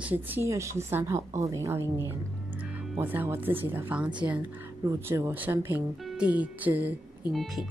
是七月十三号，二零二零年。我在我自己的房间录制我生平第一支音频，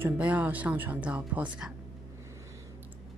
准备要上传到 Postcard。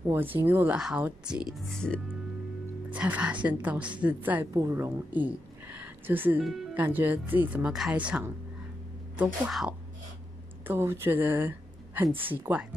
我已经录了好几次，才发现到实在不容易，就是感觉自己怎么开场都不好，都觉得很奇怪。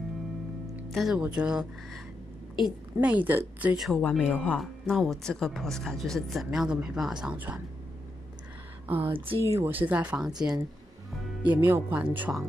但是我觉得。一昧的追求完美的话，那我这个 postcard 就是怎么样都没办法上传。呃，基于我是在房间，也没有关窗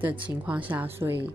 的情况下，所以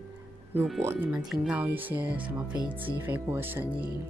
如果你们听到一些什么飞机飞过的声音，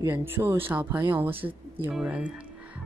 远处小朋友或是有人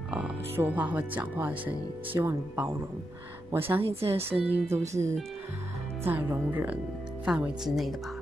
呃说话或讲话的声音，希望你们包容。我相信这些声音都是在容忍范围之内的吧。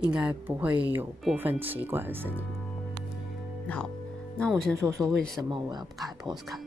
应该不会有过分奇怪的声音。好，那我先说说为什么我要开 Postcard。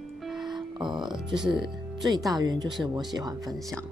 呃，就是最大原因就是我喜欢分享。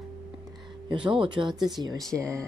有时候我觉得自己有一些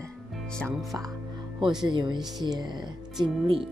想法，或者是有一些经历，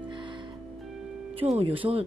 就有时候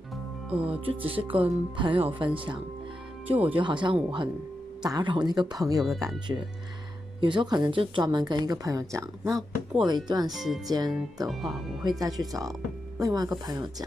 呃，就只是跟朋友分享，就我觉得好像我很打扰那个朋友的感觉。有时候可能就专门跟一个朋友讲，那过了一段时间的话，我会再去找另外一个朋友讲。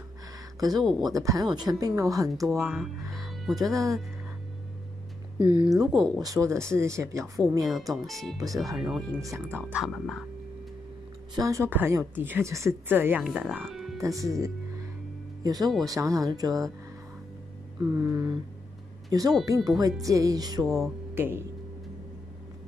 可是我我的朋友圈并没有很多啊。我觉得，嗯，如果我说的是一些比较负面的东西，不是很容易影响到他们吗？虽然说朋友的确就是这样的啦，但是有时候我想想就觉得，嗯，有时候我并不会介意说给。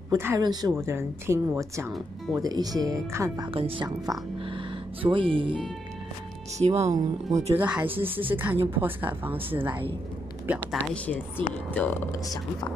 不太认识我的人听我讲我的一些看法跟想法，所以希望我觉得还是试试看用 postcard 方式来表达一些自己的想法。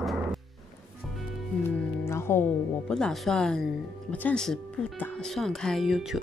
嗯，然后我不打算，我暂时不打算开 YouTube，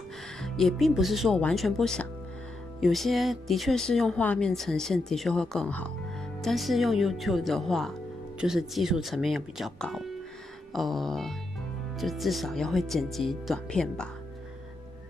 也并不是说我完全不想，有些的确是用画面呈现的确会更好，但是用 YouTube 的话，就是技术层面要比较高。呃，就至少要会剪辑短片吧，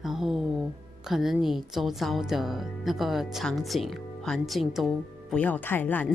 然后可能你周遭的那个场景环境都不要太烂。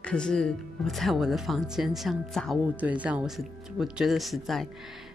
可是我在我的房间像杂物堆这样，我是我觉得实在，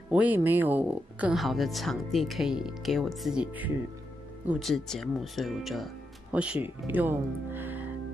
我也没有更好的场地可以给我自己去录制节目，所以我觉得或许用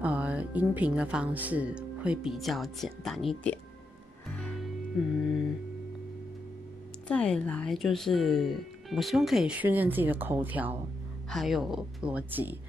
呃音频的方式会比较简单一点。嗯，再来就是，我希望可以训练自己的口条，还有逻辑，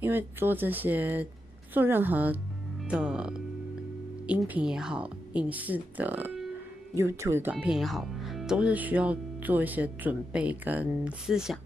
因为做这些做任何的音频也好，影视的 YouTube 的短片也好，都是需要做一些准备跟思想，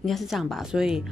应该是这样吧。所以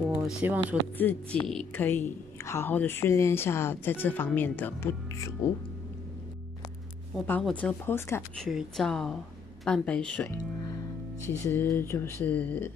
我希望说自己可以好好的训练一下在这方面的不足。我把我这个 postcard 去叫半杯水，其实就是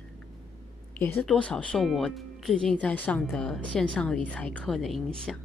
也是多少受我最近在上的线上理财课的影响。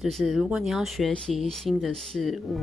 就是如果你要学习新的事物，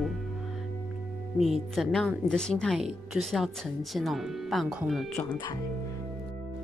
你怎么样？你的心态就是要呈现那种半空的状态。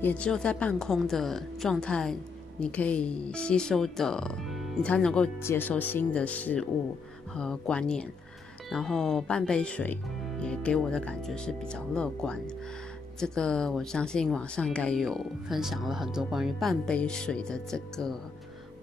也只有在半空的状态，你可以吸收的，你才能够接受新的事物和观念。然后半杯水也给我的感觉是比较乐观，这个我相信网上应该有分享了很多关于半杯水的这个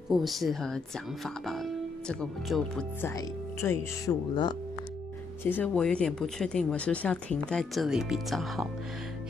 故事和讲法吧，这个我就不再赘述了。其实我有点不确定我是不是要停在这里比较好，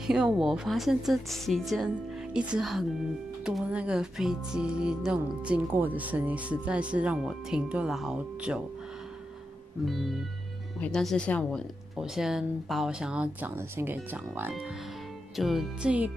因为我发现这期间一直很多那个飞机那种经过的声音，实在是让我停顿了好久。嗯。OK，但是现在我我先把我想要讲的先给讲完，就这一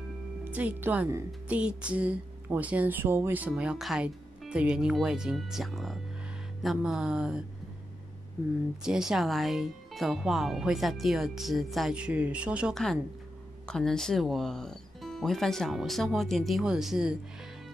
这一段第一支，我先说为什么要开的原因我已经讲了。那么，嗯，接下来的话，我会在第二支再去说说看，可能是我我会分享我生活点滴，或者是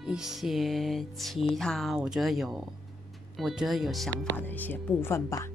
一些其他我觉得有我觉得有想法的一些部分吧。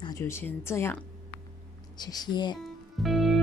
那就先这样谢谢。